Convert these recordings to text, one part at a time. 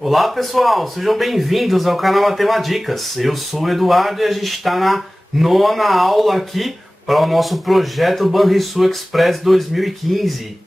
Olá pessoal, sejam bem-vindos ao canal Matemáticas. Eu sou o Eduardo e a gente está na nona aula aqui para o nosso projeto Banrisul Express 2015.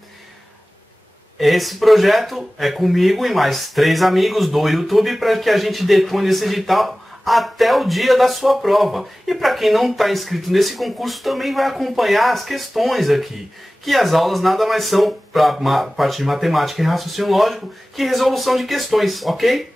Esse projeto é comigo e mais três amigos do YouTube para que a gente detone esse edital até o dia da sua prova. E para quem não está inscrito nesse concurso também vai acompanhar as questões aqui, que as aulas nada mais são para a parte de matemática e raciocínio lógico que resolução de questões, ok?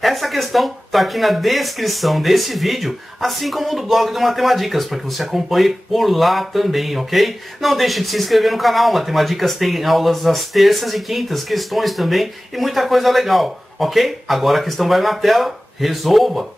Essa questão está aqui na descrição desse vídeo, assim como do blog do Matemáticas, para que você acompanhe por lá também, ok? Não deixe de se inscrever no canal, Matemáticas tem aulas às terças e quintas, questões também e muita coisa legal, ok? Agora a questão vai na tela, resolva.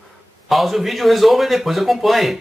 Pause o vídeo, resolva e depois acompanhe.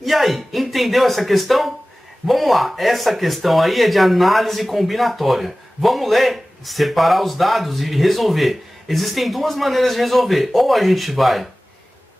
E aí, entendeu essa questão? Vamos lá, essa questão aí é de análise combinatória. Vamos ler, separar os dados e resolver. Existem duas maneiras de resolver. Ou a gente vai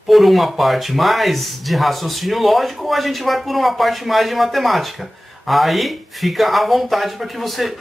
por uma parte mais de raciocínio lógico, ou a gente vai por uma parte mais de matemática. Aí fica à vontade para que você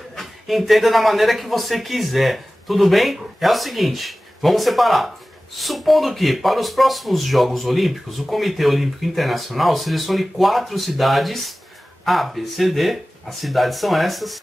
entenda da maneira que você quiser. Tudo bem? É o seguinte, Vamos separar. Supondo que, para os próximos Jogos Olímpicos, o Comitê Olímpico Internacional selecione quatro cidades, A, B, C, D, as cidades são essas,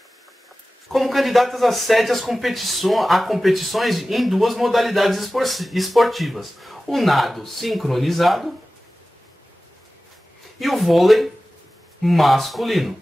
como candidatas a sede às competições, a competições em duas modalidades esportivas. O nado sincronizado e o vôlei masculino.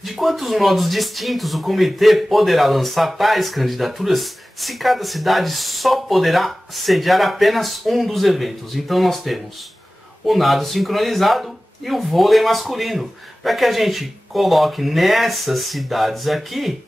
De quantos modos distintos o comitê poderá lançar tais candidaturas se cada cidade só poderá sediar apenas um dos eventos? Então nós temos o nado sincronizado e o vôlei masculino. Para que a gente coloque nessas cidades aqui,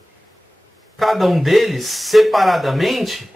cada um deles separadamente,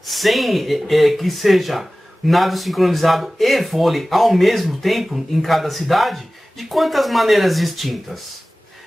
sem é, que seja nado sincronizado e vôlei ao mesmo tempo em cada cidade, de quantas maneiras distintas?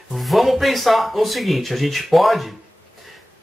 Vamos pensar o seguinte, a gente pode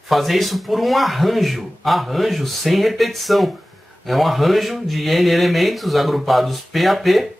fazer isso por um arranjo, arranjo sem repetição. É um arranjo de n elementos agrupados P a P,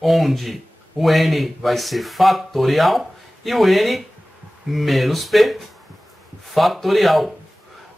onde o n vai ser fatorial e o n menos p fatorial.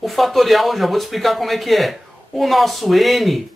O fatorial, já vou te explicar como é que é. O nosso n,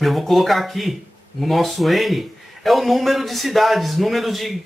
eu vou colocar aqui, o nosso n é o número de cidades, número de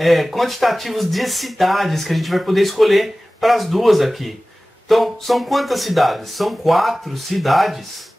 é, quantitativos de cidades que a gente vai poder escolher para as duas aqui. Então, são quantas cidades? São quatro cidades.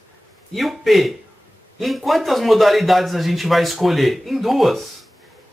E o P? Em quantas modalidades a gente vai escolher? Em duas.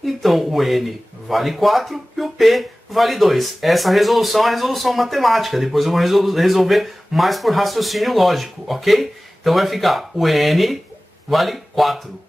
Então, o N vale 4 e o P vale 2. Essa resolução é a resolução matemática. Depois eu vou resolver mais por raciocínio lógico, ok? Então vai ficar o N vale 4.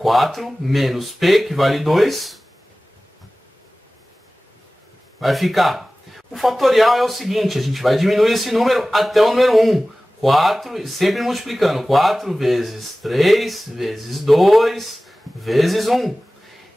4 menos P, que vale 2, vai ficar. O fatorial é o seguinte, a gente vai diminuir esse número até o número 1. 4, sempre multiplicando. 4 vezes 3, vezes 2, vezes 1.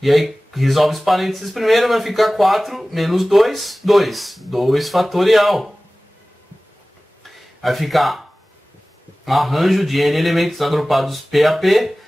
E aí, resolve os parênteses primeiro, vai ficar 4 menos 2, 2. 2 fatorial. Vai ficar arranjo de n elementos agrupados P a P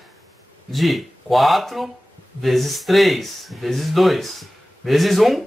de 4 vezes 3 vezes 2 vezes 1.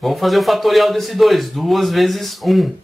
Vamos fazer o fatorial desse 2. 2 vezes 1.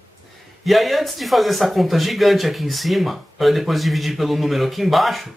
E aí antes de fazer essa conta gigante aqui em cima, para depois dividir pelo número aqui embaixo,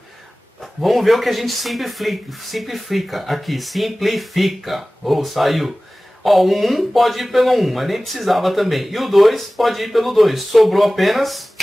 vamos ver o que a gente simplifica, aqui. Simplifica. Ou oh, saiu. Ó, o 1 pode ir pelo 1, mas nem precisava também. E o 2 pode ir pelo 2. Sobrou apenas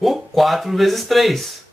o 4 vezes 3.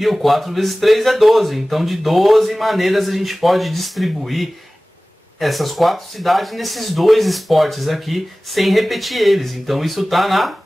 E o 4 vezes 3 é 12. Então, de 12 maneiras a gente pode distribuir essas quatro cidades nesses dois esportes aqui, sem repetir eles. Então, isso está na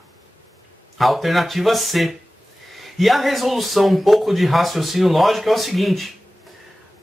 alternativa C. E a resolução um pouco de raciocínio lógico é o seguinte.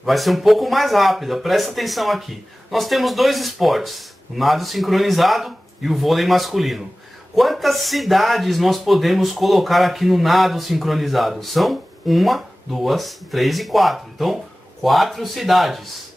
Vai ser um pouco mais rápida. Presta atenção aqui. Nós temos dois esportes. O nado sincronizado e o vôlei masculino. Quantas cidades nós podemos colocar aqui no nado sincronizado? São uma, duas, três e quatro. Então, quatro cidades.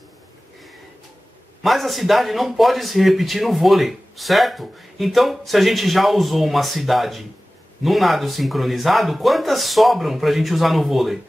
Mas a cidade não pode se repetir no vôlei, certo? Então, se a gente já usou uma cidade no nado sincronizado, quantas sobram para a gente usar no vôlei?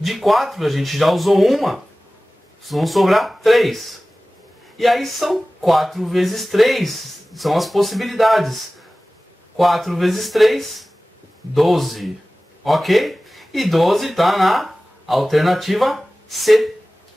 De quatro, a gente já usou uma, vão sobrar três. E aí são 4 vezes 3, são as possibilidades. 4 vezes 3, 12. Ok? E 12 está na alternativa C.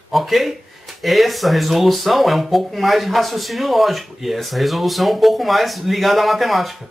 Ok? Essa resolução é um pouco mais de raciocínio lógico. E essa resolução é um pouco mais ligada à matemática.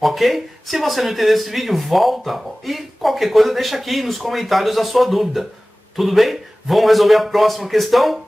Ok? Se você não entendeu esse vídeo, volta e qualquer coisa deixa aqui nos comentários a sua dúvida. Tudo bem? Vamos resolver a próxima questão?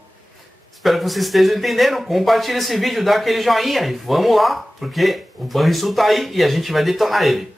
Espero que vocês estejam entendendo. Compartilhe esse vídeo, dá aquele joinha e vamos lá, porque o Banrisul está aí e a gente vai detonar ele.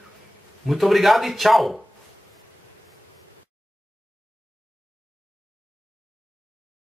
Muito obrigado e tchau!